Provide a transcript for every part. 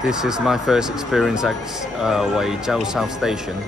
This is my first experience at uh, Waijiao South Station,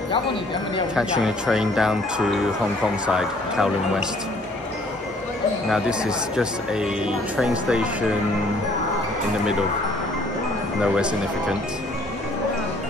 catching a train down to Hong Kong side, Kowloon West. Now this is just a train station in the middle, nowhere significant.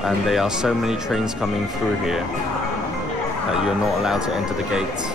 And there are so many trains coming through here that you're not allowed to enter the gates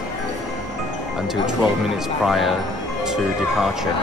until 12 minutes prior to departure.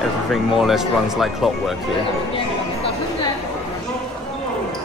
Everything more or less runs like clockwork here.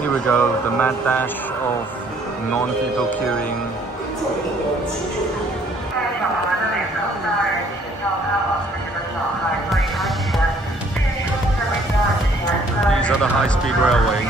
Here we go, the mad dash of non-people queuing. These are the high-speed railways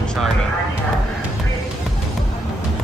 in China.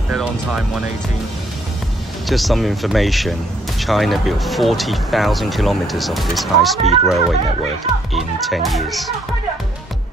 Dead on time 118. Just some information. China built 40,000 kilometers of this high-speed railway network in 10 years.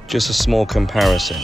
Just a small comparison.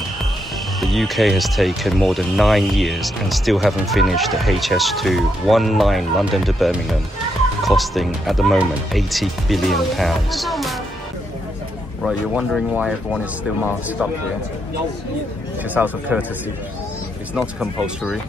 The UK has taken more than nine years and still haven't finished the HS2 one line London to Birmingham, costing at the moment 80 billion pounds. Right, you're wondering why everyone is still masked up here. Just out of courtesy. It's not compulsory,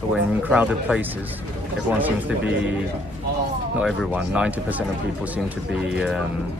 but when in crowded places, everyone seems to be, not everyone, 90% of people seem to be um,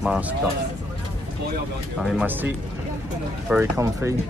masked up. I'm in my seat, very comfy.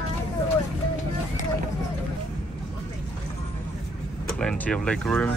Plenty of leg room.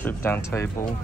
Flip down table.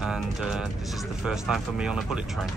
And uh, this is the first time for me on a bullet train.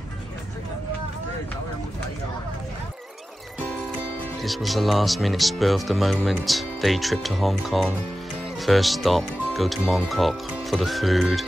This was a last minute spur of the moment day trip to Hong Kong. First stop, go to Mong Kok for the food,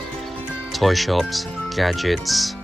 toy shops, gadgets,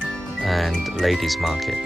and ladies' market.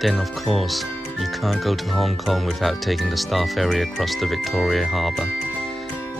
Then, of course, you can't go to Hong Kong without taking the Star Ferry across the Victoria Harbour.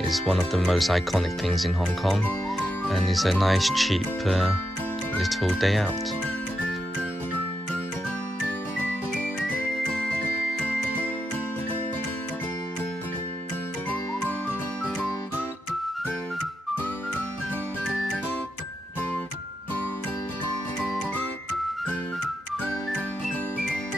It's one of the most iconic things in Hong Kong and it's a nice, cheap uh, little day out.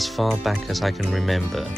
As far back as I can remember,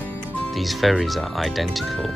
these ferries are identical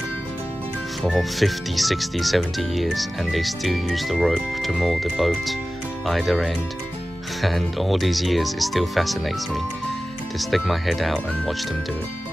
for 50, 60, 70 years and they still use the rope to moor the boat either end. And all these years, it still fascinates me to stick my head out and watch them do it.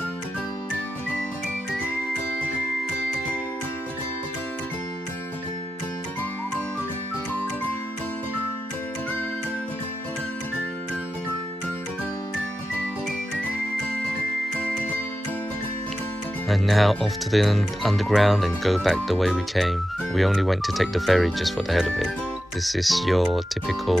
And now off to the un- underground and go back the way we came. We only went to take the ferry just for the hell of it. This is your typical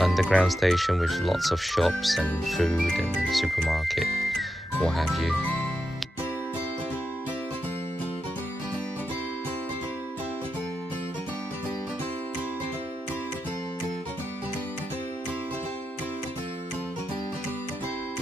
underground station with lots of shops and food and supermarket, what have you.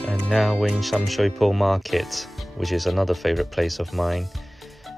And now we're in Shamshui Market, which is another favorite place of mine.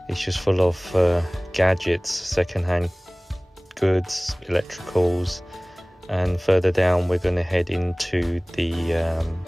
It's just full of uh, gadgets, secondhand goods, electricals, and further down we're going to head into the um,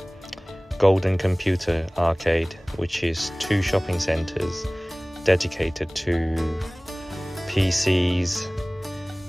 Golden Computer Arcade, which is two shopping centers dedicated to PCs,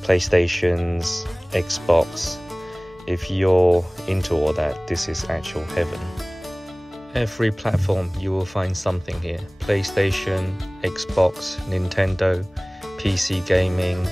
PlayStations, Xbox. If you're into all that, this is actual heaven. Every platform you will find something here. PlayStation, Xbox, Nintendo, PC gaming,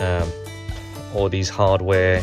Um, all these hardware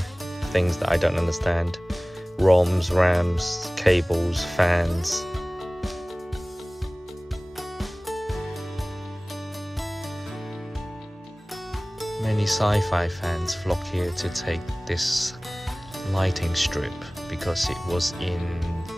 things that I don't understand. ROMs, RAMs, cables, fans. Many sci fi fans flock here to take this lighting strip because it was in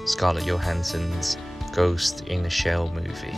Scarlett Johansson's Ghost in a Shell movie.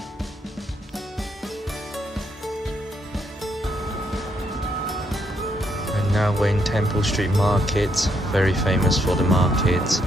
And now we're in Temple Street Market, very famous for the market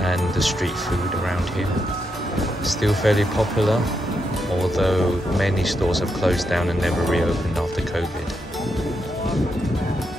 and the street food around here. Still fairly popular, although many stores have closed down and never reopened after COVID.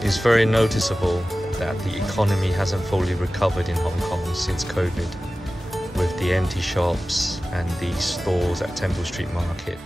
It's very noticeable that the economy hasn't fully recovered in Hong Kong since COVID, with the empty shops and the stores at Temple Street Market.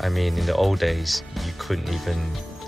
I mean, in the old days, you couldn't even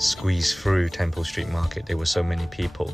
squeeze through Temple Street Market, there were so many people.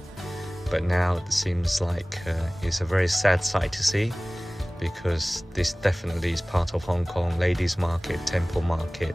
But now it seems like uh, it's a very sad sight to see because this definitely is part of Hong Kong ladies market, temple market,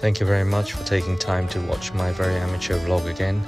Thank you very much for taking time to watch my very amateur vlog again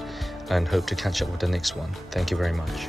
and hope to catch up with the next one. Thank you very much.